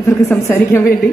ഇവർക്ക് സംസാരിക്കാൻ വേണ്ടി.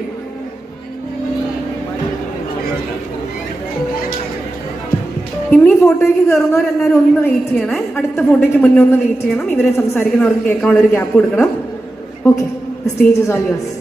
ഇനി ഫോട്ടോയ്ക്ക് കയറുന്നവരെല്ലാവരും ഒന്ന് വെയിറ്റ് ചെയ്യണേ. അടുത്ത ഫോട്ടോയ്ക്ക് മുന്നേ ഒന്ന് വെയിറ്റ് ചെയ്യണം. ഇവരെ സംസാരിക്കുന്നവർക്ക് കേൾക്കാനുള്ള ഒരു ഗ്യാപ്പ് കൊടുക്കണം. Okay stage is all yours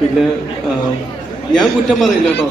പിന്നെ ഞാൻ കുറ്റം പറയില്ല കേട്ടോ.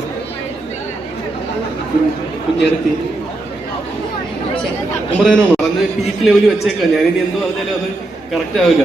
കു- കുഞ്ഞിടത്തി ഞാൻ പറയാനാണോ? അന്ന് പീക്ക് ലെവലിൽ വെച്ചേക്കാം. ഞാനിനി എന്ത് പറഞ്ഞാലും അത് കറക്റ്റ് ആവില്ല.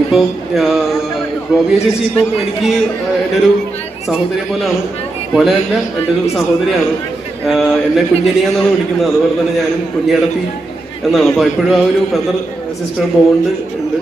ഇപ്പം ഗോപി ചേച്ചി ഇപ്പം എനിക്ക് എന്റെ ഒരു സഹോദരിയെ പോലെയാണ് പോലെയല്ല എന്റെ ഒരു സഹോദരിയാണ് എന്നെ കുഞ്ഞനിയെന്നാണ് വിളിക്കുന്നത്. അതുപോലെ തന്നെ ഞാനും കുഞ്ഞിടത്തി എന്നാണ്. അപ്പൊ ഇപ്പോഴും ആ ഒരു ബ്രദർ സിസ്റ്റർ ബോണ്ട് ഉണ്ട്.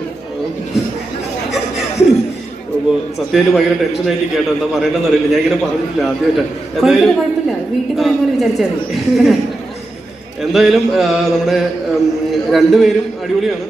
അപ്പോൾ സത്യത്തിൽ ഭയങ്കര ടെൻഷനായിട്ട് കേട്ടോ. എന്താ പറയണ്ടെന്ന് അറിയില്ല. ഞാൻ ഇങ്ങനെ പറഞ്ഞില്ല ആദ്യമായിട്ട് കുഴപ്പമില്ല എന്തായാലും എന്തായാലും നമ്മുടെ രണ്ടുപേരും അടിപൊളിയാണ്.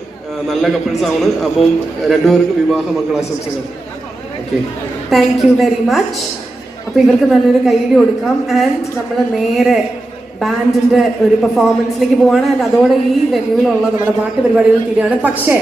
നല്ല കപ്പിൾസ് ആണ്. അപ്പം രണ്ടുപേർക്കും വിവാഹ മംഗളാശംസകൾ. Okay thank you very much അപ്പൊ ഇവർക്ക് നല്ലൊരു കൈഡി കൊടുക്കാം. ആൻഡ് നമ്മൾ നേരെ ബാൻഡിന്റെ ഒരു പെർഫോമൻസിലേക്ക് പോവാണ്. ആൻഡ് അതോടെ ഈ വെന്യൂവിലുള്ള നമ്മുടെ പാട്ട് പരിപാടികൾ തീരുകയാണ്. പക്ഷേ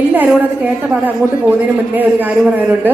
എല്ലാവരോടും അത് കേട്ട പാടെ അങ്ങോട്ട് പോകുന്നതിന് മുന്നേ ഒരു കാര്യം പറയാനുണ്ട്.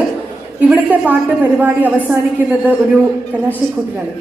ഇവിടുത്തെ പാട്ട് പരിപാടി അവസാനിക്കുന്നത് ഒരു കലാശക്കൂട്ടിലാണ്.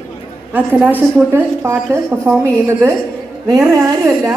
ആ കലാശക്കൂട്ട് പാട്ട് പെർഫോം ചെയ്യുന്നത് വേറെ ആരുമല്ല.